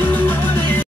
you.